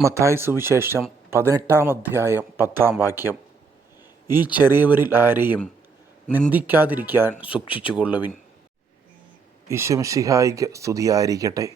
മത്തായി സുവിശേഷം പതിനെട്ടാം അധ്യായം പത്താം വാക്യം. ഈ ചെറിയവരിൽ ആരെയും നിന്ദിക്കാതിരിക്കാൻ സൂക്ഷിച്ചുകൊള്ളുവിൻ. ഈശംഷിഹായിക്ക് സ്തുതിയായിരിക്കട്ടെ.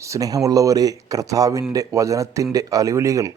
സ്നേഹമുള്ളവരെ കർത്താവിന്റെ വചനത്തിന്റെ അലവിളികൾ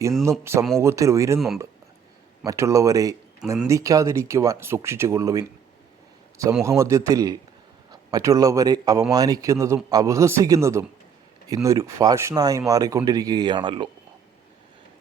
ഇന്നും സമൂഹത്തിൽ ഉയരുന്നുണ്ട്. മറ്റുള്ളവരെ നിന്ദിക്കാതിരിക്കുവാൻ സൂക്ഷിച്ചുകൊള്ളുവിൻ. സമൂഹമധ്യത്തിൽ മറ്റുള്ളവരെ അപമാനിക്കുന്നതും അപഹസിക്കുന്നതും ഇന്നൊരു ഫാഷനായി മാറിക്കൊണ്ടിരിക്കുകയാണല്ലോ.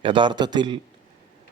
യഥാർത്ഥത്തിൽ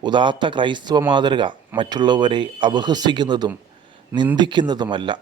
ഉദാത്ത ക്രൈസ്തവ മാതൃക മറ്റുള്ളവരെ അപഹസിക്കുന്നതും നിന്ദിക്കുന്നതുമല്ല.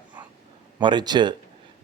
മറിച്ച്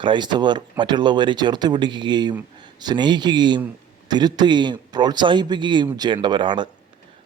ക്രൈസ്തവർ മറ്റുള്ളവരെ ചേർത്ത് പിടിക്കുകയും സ്നേഹിക്കുകയും തിരുത്തുകയും പ്രോത്സാഹിപ്പിക്കുകയും ചെയ്യേണ്ടവരാണ്.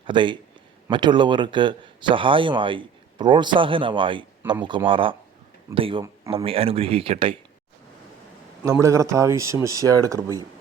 അതെ മറ്റുള്ളവർക്ക് സഹായമായി പ്രോത്സാഹനമായി നമുക്ക് മാറാം. ദൈവം നമ്മെ അനുഗ്രഹിക്കട്ടെ. നമ്മുടെ കർത്താവിശ്വമിശിയായുടെ കൃപയും